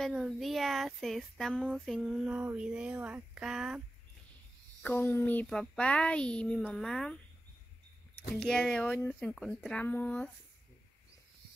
buenos días. Estamos en un nuevo video acá con mi papá y mi mamá. El día de hoy nos encontramos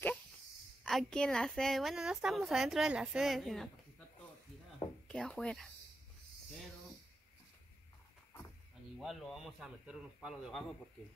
¿qué? Aquí en la sede. Bueno, no estamos adentro de la sede, sino que afuera. Pero al igual lo vamos a meter unos palos debajo porque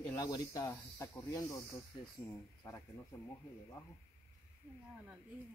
el agua ahorita está corriendo, entonces mm, para que no se moje debajo.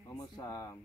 Vamos a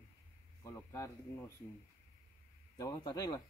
colocar unos mm, debajo de esta regla.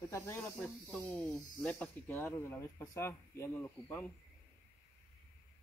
Esta regla pues son lepas que quedaron de la vez pasada, ya no lo ocupamos.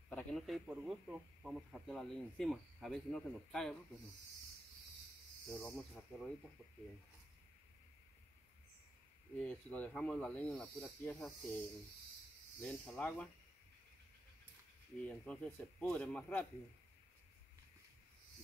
Para que no ahí por gusto, vamos a jatear la leña encima. A ver si no se nos cae. Pues, pero lo vamos a jatear ahorita porque eh, si lo dejamos la leña en la pura tierra se le entra el agua y entonces se pudre más rápido.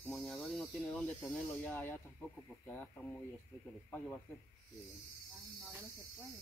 Y como Ñadori no tiene dónde tenerlo ya allá tampoco, porque allá está muy estrecho el espacio, va a ser. Ay, no, no se puede.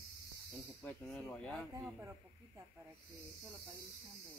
ya no se puede tenerlo Sí, allá. tengo, y- pero poquita para que solo para ir usando.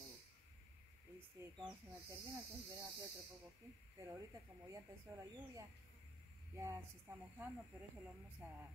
Este, cuando se me termina, entonces voy a meter otro poco aquí. Pero ahorita, como ya empezó la lluvia, ya se está mojando, pero eso lo vamos a,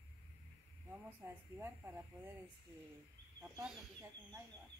lo vamos a esquivar para poder este, taparlo, que sea con nylon ¿ah?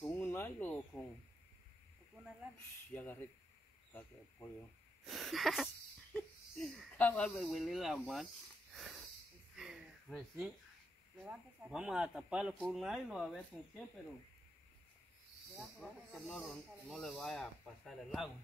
con un nylon o con. o con una lana. Ya agarré pollo. Huele la mano. Pues sí, vamos a taparlo con un nylon a ver con qué, pero no, no, le vaya a pasar el agua.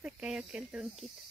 Se cayó aquí el tronquito.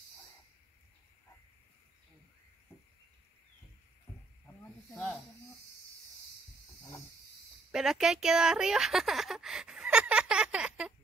Pero aquel quedó arriba.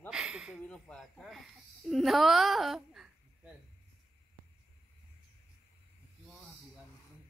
No, porque se vino para acá. No. Aquí vamos a jugar. entonces.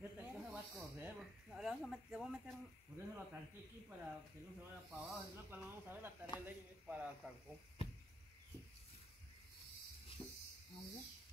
Esta cosa va a correr. ¿no? Le vamos a meter, le voy a meter un, Por eso lo tranqué aquí para que no se vaya para abajo. Si no, cuando vamos a ver la tarea de leña es para Cancún.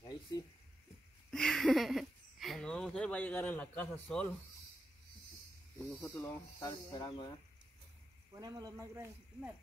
Ahí sí. Cuando vamos a ver va a llegar en la casa solo. Y nosotros lo vamos a estar esperando ya. Ponemos los más grandes primero.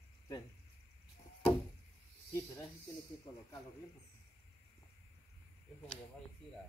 Sí, pero así tiene que colocarlo bien porque eso le va a decir a...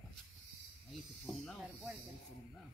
Ahí se por un lado, se por un lado.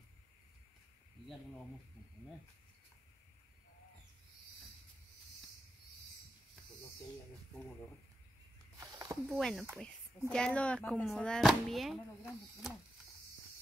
Y ya no lo vamos a componer. Pues lo. Bueno, pues Pues ya lo acomodaron a bien. poner los grandes primero.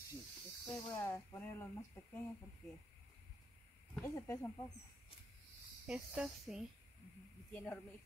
Sí. Después voy a poner los más pequeños porque ese pesa un poco Esto sí. y tiene hormigas.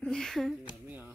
Sí, hormiga, ¿no?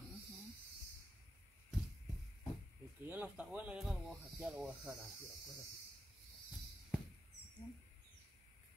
El que ya no está bueno, yo no lo voy a jatear, lo voy a dejar así, acuérdate.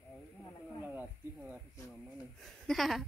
A ver, creo que una lagartija agarré con la mano.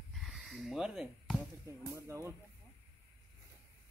Y muerde, no sé que me muerda uno.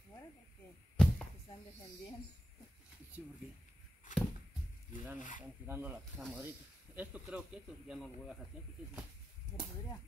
Bueno, porque se están defendiendo. Sí, porque tirando, están tirando la cama ahorita. Esto creo que esto ya no lo voy a jatear, porque.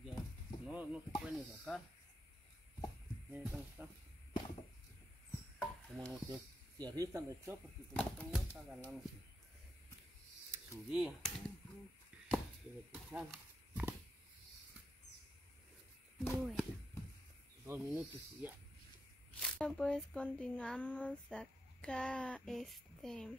Ya no, no se puede ni sacar. Miren cómo está. Como lo que Sierrita le echó, porque como está no está ganando su, su día. Sale. Bueno. Dos minutos y ya. Pues continuamos acá. Este.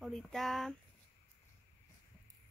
Ahorita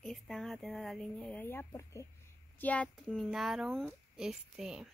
están atendiendo la línea de allá porque ya terminaron este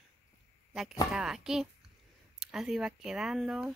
la que estaba aquí. Así va quedando.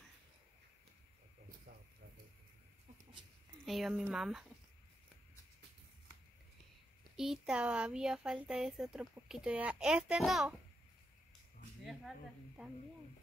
Ahí va mi mamá. Y todavía falta ese otro poquito ya. Este no. También.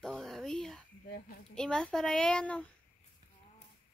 Todavía. Y más para allá ya no.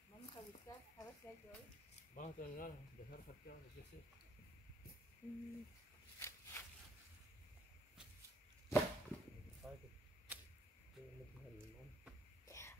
Vamos a buscar a ver si hay hoy. Vamos a terminar, dejar jateado lo que. Mm.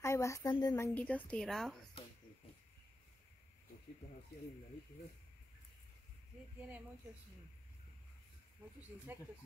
Hay bastantes manguitos tirados. Sí. Tiene muchos, muchos insectos.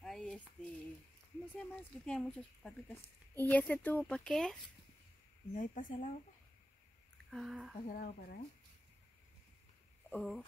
Hay este. ¿Cómo se llama? Es que tiene muchas patitas. ¿Y ese tubo para qué es? Y ahí pasa el agua. Ah, Pasa el agua para ahí. oh.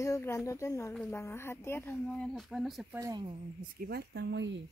Esos grandotes no los van a jatear. No, ya no se pueden- no se pueden esquivar, están muy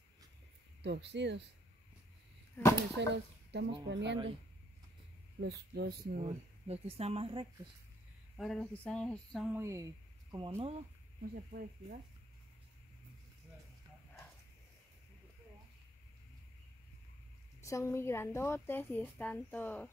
torcidos. Entonces solo estamos poniendo los, los, no, los que están más rectos. Ahora los que están, están muy como nudos, no se puede esquivar. Son muy grandotes y están todos,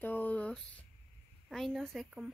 todos. Ay, no sé cómo.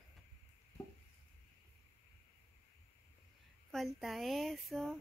Falta eso.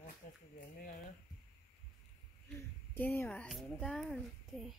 Tiene bastante.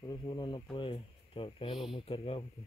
Por eso uno no puede tra- traerlo muy cargado porque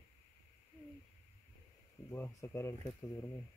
voy a sacar el resto de hormigas.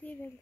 Tírelos.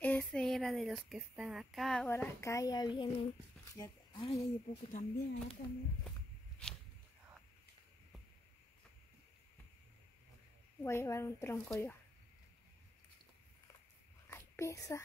Ese era de los que están acá. Ahora acá ya vienen. Ya, ay, hay poco también, allá también. Voy a llevar un tronco yo. Pesa.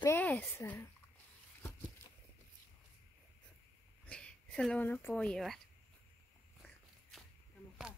Pesa. Solo uno puedo llevar. Está mojado.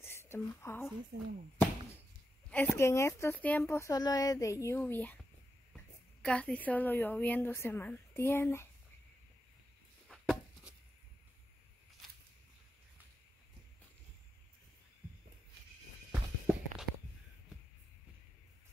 Está mojado. Sí, está bien. Es que en estos tiempos solo es de lluvia. Casi solo lloviendo se mantiene.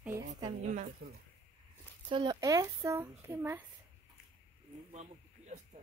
Ahí está Solo eso. ¿Qué más? Vamos, porque ya está.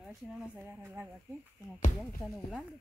A ver si no nos agarra el agua aquí, como que ya se está nublando.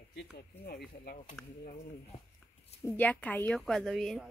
Aquí, aquí no avisa el agua, el agua no Ya cayó cuando viene.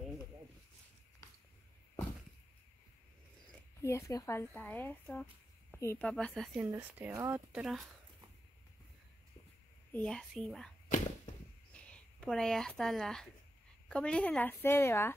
Y es que falta eso. Y mi papá está haciendo este otro. Y así va. Por allá está la... ¿Cómo le dicen la sede, va?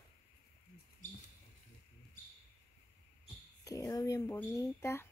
Quedó bien bonita.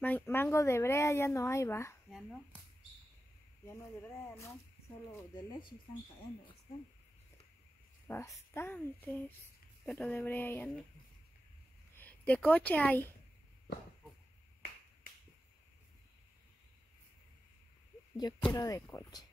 Man- mango de brea ya no hay, va. Ya no. Ya no de brea, no. Solo de leche están cayendo bastante. Bastantes. Pero de brea ya no. De coche hay. Yo quiero de coche.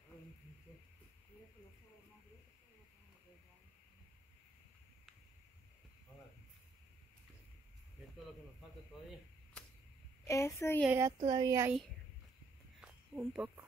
Esto es lo que nos falta todavía. Eso y allá todavía hay un poco.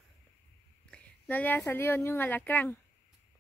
No le ha salido ni un alacrán.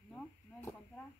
No, no he encontrado.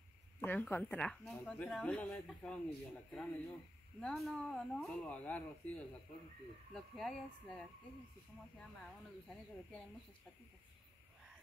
No he encontrado. No he Yo encontrado. no me he fijado ni de alacranes, yo No, no, no. solo agarro así de la cosa que Lo que hay es lagartijas y cómo se llama, unos gusanitos que tienen muchas patitas.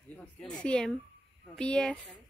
y esos que Cien pies. ¿sabes?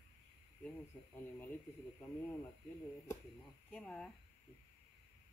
esos animalitos si le caminan la piel de esos quemados. Quema, ¿verdad?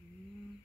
Mm,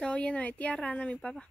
Todo lleno de tierra, anda mi papá.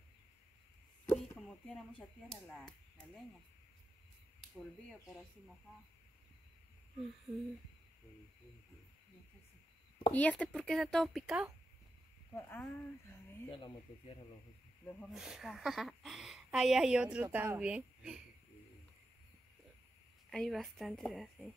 Sí, como tiene mucha tierra la, la leña. Polvillo, pero así mojado. Ujú. Y entonces- ¿Y este por qué está todo picado? Ah, a ver. Ya la motosierra lo Los jóvenes acá. Ahí hay otro también. Hay bastantes así.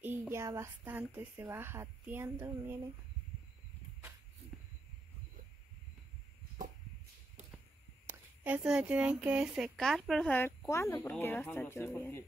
Y ya bastante se va jateando, miren. Estos se tienen que secar, pero saber cuándo, porque va a estar lloviendo.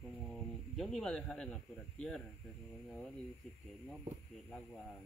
Como yo lo iba a dejar en la pura tierra, pero doña Dolly dice que no, porque el agua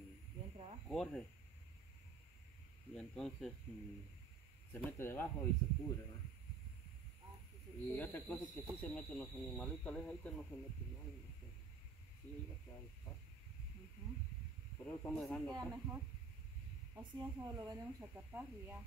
corre y entonces mm, se mete debajo y se pudre. ¿verdad? Ah, sí, sí, Y sí. otra cosa que sí se meten los animalitos, ahorita no se mete nadie. no sé. Sí, va a quedar espacio. Ujú. Por eso estamos Así dejando queda acá. mejor. Así eso lo venimos a tapar y ya.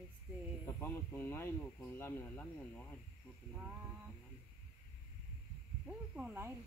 Este. Tapamos con nylon, con lámina, lámina no hay. no tenemos Ah. con lámina. Con aire.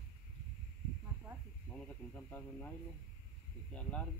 Más fácil. Vamos a comprar un pedazo de nylon que sea largo.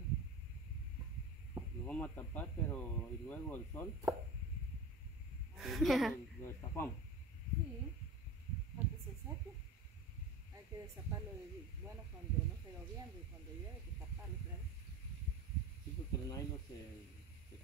Lo vamos a tapar, pero y luego el sol. lo, lo destapamos. Sí. Para que se seque. Hay que destaparlo de bueno cuando no esté lloviendo y cuando llueve hay que taparlo otra vez. Sí, porque el nylon se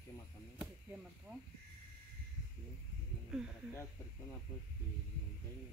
quema también. Se quema, pues. ¿sí? Y Para que demasiadas personas pues que nos ven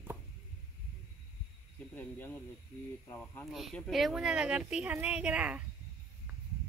siempre enviándole aquí trabajando. Siempre Miren una Doris- lagartija negra.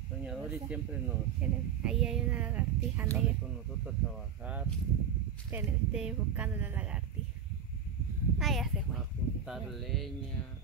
Doña Doris siempre nos ahí hay una lagartija negra. con nosotros a trabajar, Esperen, estoy enfocando la lagartija. Ah, ya se fue. a juntar leña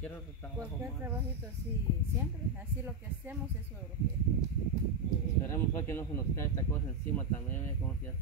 cualquier otro trabajo Cualquier más. trabajito así, siempre, así lo que hacemos, eso es lo que... eh, Esperemos pues, que no se nos caiga esta cosa encima también, ¿eh? ¿cómo se hace?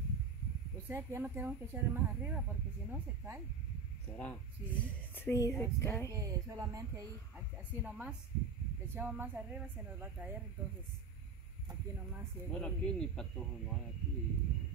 o sea que ya no tenemos que echarle más arriba porque si no se cae. ¿Será? Sí. Sí, se Así cae. que solamente ahí, así nomás, le echamos más arriba se nos va a caer, entonces aquí nomás. llegó Bueno, aquí ni patojos no hay, aquí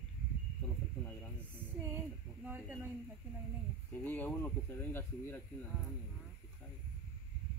solo personas grandes. Sí, no, ahorita no hay, aquí no hay niños. Que diga uno que se venga a subir aquí en la Ajá.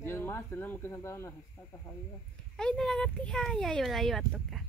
Y que es más, tenemos que sentar unas estacas ahí. Hay una lagartija, ya yo la iba a tocar.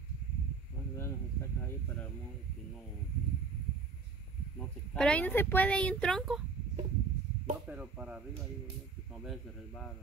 Vamos a ver unas estacas ahí para que no, no se caiga. Pero ahí no se puede, hay un tronco. No, pero para arriba, digo yo, que a veces se resbala.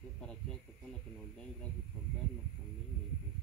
Sí, para aquellas personas que nos ven, gracias por vernos también. Y pues,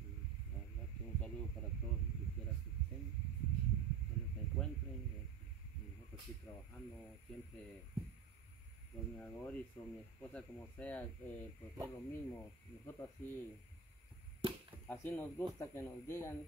la verdad que un saludo para todos los que quiera que estén, donde se encuentren. eh, Nosotros aquí trabajando, siempre Doña Doris o mi esposa, como sea, eh, pues es lo mismo. Nosotros así, así nos gusta que nos digan.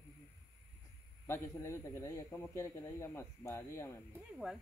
Va que se le gusta que le diga, ¿cómo quiere que le diga más? Va, dígame. Igual,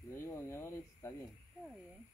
Si le digo Doña Doris, está bien. está bien.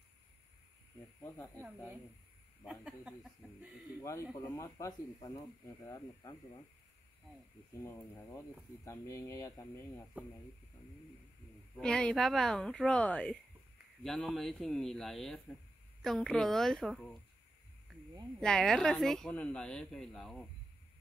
Mi esposa está bien. Va, entonces es igual y por lo más fácil para no enredarnos tanto, ¿va? Ay, Decimos Doña Doris y también ella también así me dice también. Mira, mi papá, don Rod, Ya no me dicen ni la F. don Rodolfo. La Ah, R no sí. ponen la F y la O.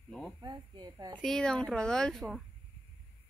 ¿No? Pues para Sí, don Rodolfo.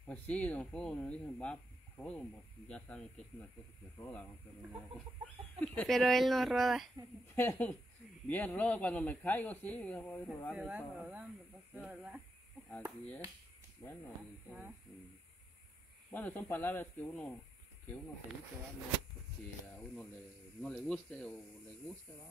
Pues sí, don Jodo, me dicen va, Jodo, pues, ya saben que es una cosa que roda, ¿no? pero no. Pero él no roda. Bien rodo cuando me caigo, sí, voy Se rodando. y va rodando, pues, ¿verdad? Así es. Bueno, entonces, mm, bueno, son palabras que uno que uno se dice. Porque a uno le, no le guste o le guste, ¿va?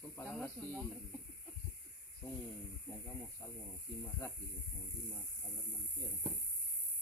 son palabras un así, son, pongamos algo así más rápido, como así más, hablar más ligero.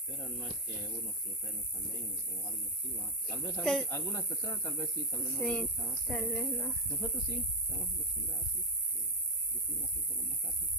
Pero no es que uno se ofenda también o algo así, ¿va? Tal vez Tal- algu- algunas personas tal vez sí, tal vez no les Sí, gusta, ¿va? tal vez no. Nosotros sí, estamos acostumbrados, sí, que decimos por lo más rápido.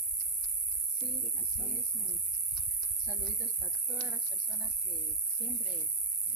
Sí, así es. mm. Saluditos para todas las personas que siempre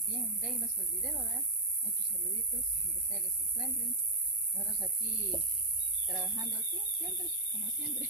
bien ven nuestros videos, ¿verdad? Muchos saluditos, donde sea que se encuentren. Nosotros aquí trabajando aquí, siempre, como siempre.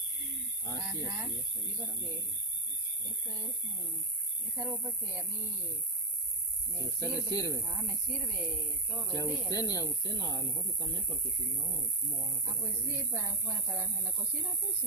Así, Ajá, es. sí, porque estamos. Esto es, es algo pues que a mí me Que a usted le sirve. Ah, me sirve todos Que a los días. usted ni a usted, no, a nosotros también, porque si no, ¿cómo van a hacer Ah, pues sí, para, bueno, para en la cocina, pues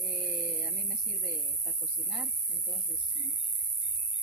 eh, a mí me sirve para cocinar, entonces,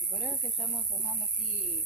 y por eso que estamos dejando aquí,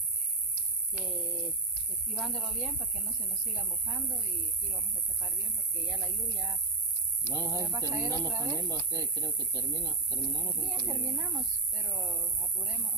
que esquivándolo bien para que no se nos siga mojando y aquí lo vamos a tapar bien porque ya la lluvia, Vamos a ver ¿Ya va a si caer terminamos otra vez? también, va usted, creo que termina, terminamos. sí, ya terminamos, pero apuremos.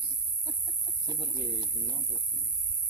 Sí, porque si no, pues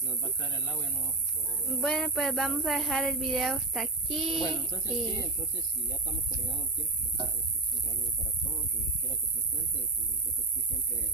nos va a caer el agua y no vamos a poder. Bueno, pues vamos a dejar el video hasta aquí. Bueno, entonces y sí, entonces si ya estamos terminando el tiempo, pues, entonces un saludo para todos, donde quiera que se encuentre, pues nosotros aquí siempre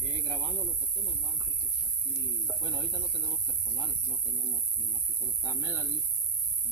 eh, grabando lo que hacemos, va, aquí, bueno, ahorita no tenemos personal, no tenemos más que solo está Melanie,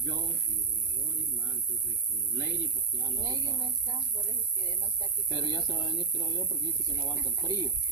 yo y ma, entonces Lady, porque anda Lady ahorita- no está, por eso es que no está aquí. pero ya se va a venir creo yo porque dice que no aguanta el frío.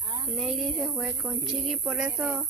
Ah, sí, se fue con sí, Chiqui, por quiere- eso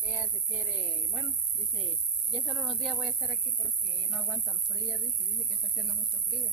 Ella se quiere, bueno, dice, ya solo unos días voy a estar aquí porque no aguanto el frío, dice, dice que está haciendo mucho frío.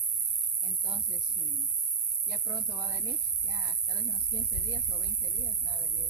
Entonces, mm, ya pronto va a venir, ya tal vez unos 15 días o 20 días va a venir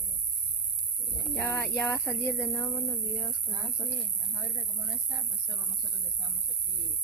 ya va, ya va a salir de nuevo unos videos con Ah, nosotros. sí, ajá, ahorita como no está, pues solo nosotros estamos aquí,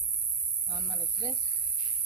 nada más los tres.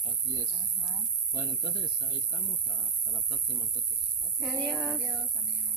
Así es. Ajá. Bueno, entonces ahí estamos, hasta la próxima entonces. Así es, Adiós. adiós amigos.